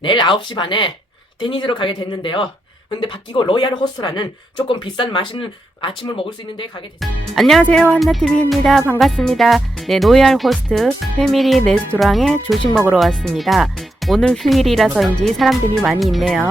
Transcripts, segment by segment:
내일 9시 반에 데니즈로 가게 됐는데요. 근데 바뀌고 로얄 호스트라는 조금 비싼 맛있는 아침을 먹을 수 있는 데 가게 됐습니다. 안녕하세요. 한나TV입니다. 반갑습니다. 네, 로얄 호스트 패밀리 레스토랑에 조식 먹으러 왔습니다. 오늘 휴일이라서인지 사람들이 많이 있네요.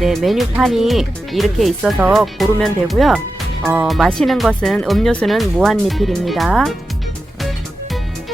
네, 메뉴판이 이렇게 있어서 고르면 되고요. 어, 마시는 것은 음료수는 무한 리필입니다.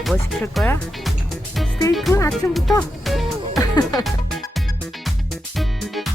뭐 시킬 거야? 스테이크 아침부터?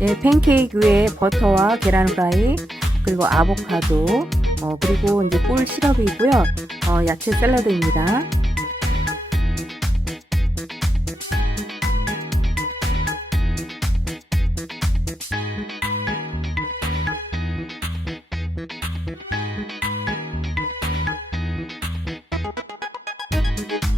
네, 팬케이크 위에 버터와 계란 프라이, 그리고 아보카도, 어, 그리고 이제 꿀 시럽이 있고요. 어, 야채 샐러드입니다.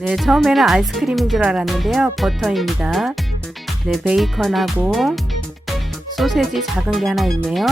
네, 처음에는 아이스크림인 줄 알았는데요. 버터입니다. 네, 베이컨하고 소세지 작은 게 하나 있네요.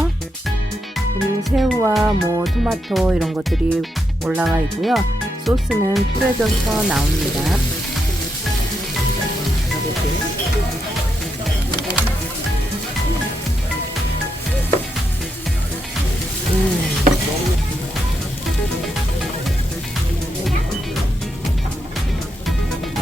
그리고 새우와 뭐 토마토 이런 것들이 올라가 있고요. 소스는 뿌려져서 나옵니다.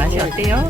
맛이 어때요?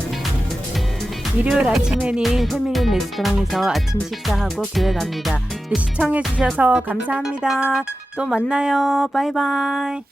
일요일 아침에는 패밀리 레스토랑에서 아침 식사하고 교회 갑니다. 네, 시청해주셔서 감사합니다. 또 만나요. 바이바이.